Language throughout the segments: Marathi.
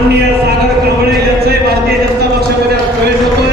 माननीय सागर कांबळे यांचंही भारतीय जनता पक्षामध्ये प्रवेश होतोय.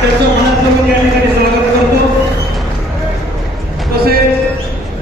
त्याचं मनपूर्वक या ठिकाणी स्वागत करतो. तसेच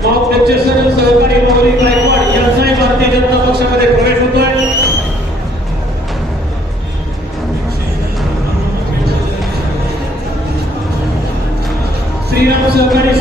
त्यांचे सहकारी मौरी गायकवाड यांचाही भारतीय जनता पक्षामध्ये प्रवेश होतो आहे श्रीराम सहकारी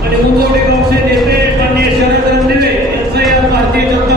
आणि उद्धव ठाकरे नेते माननीय शरद रणदिवे यांचं या भारतीय जनता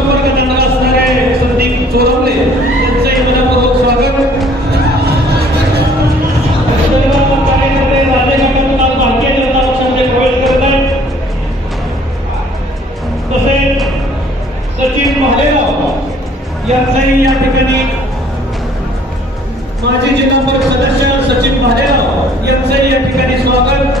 समिती नंबर सदस्य सचिन महादेव यांचंही या ठिकाणी स्वागत.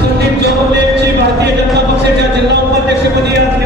संदीप चौगले यांची भारतीय जनता पक्षाच्या जिल्हा उपाध्यक्षपदी आज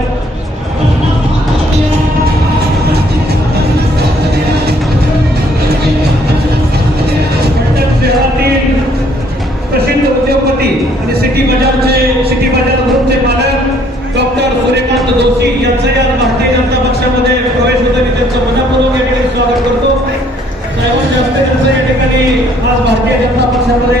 आज भारतीय जनता पक्षामध्ये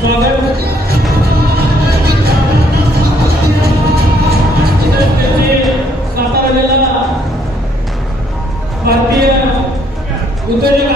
स्वागत. भारतीय उद्योजक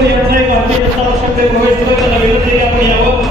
भारतीय जनता पक्षामध्ये प्रवेश होतोय त्यांना विनंती आपण यावं.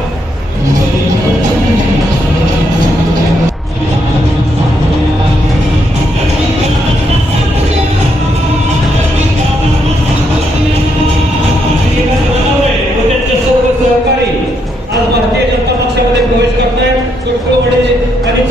आणि एका जणामुळे सहकारी आज भारतीय जनता पक्षामध्ये प्रवेश करतायत. आणि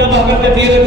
या भागातल्या धीर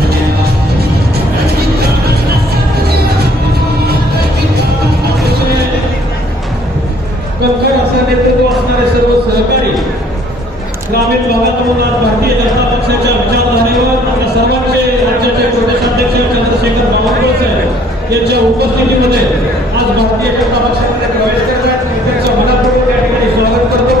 साहेब यांच्या उपस्थितीमध्ये आज भारतीय जनता पक्षामध्ये प्रवेश करतात मी त्यांचं मनापूर्वक त्या ठिकाणी स्वागत करतो.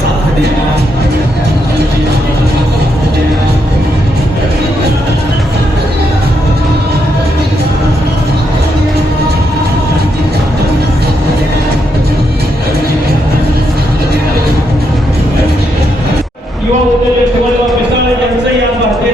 साथ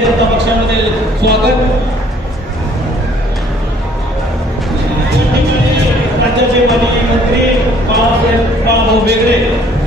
जनता पक्षामध्ये स्वागत. राज्याचे माजी मंत्री बाळासाहेब बाळाभाऊ बेगडे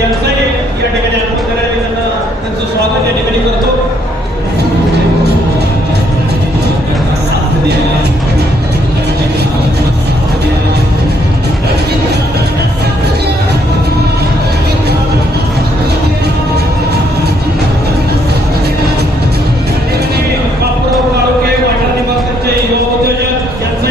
यांचाही या ठिकाणी आगमन करायला त्यांचं स्वागत या ठिकाणी करतो.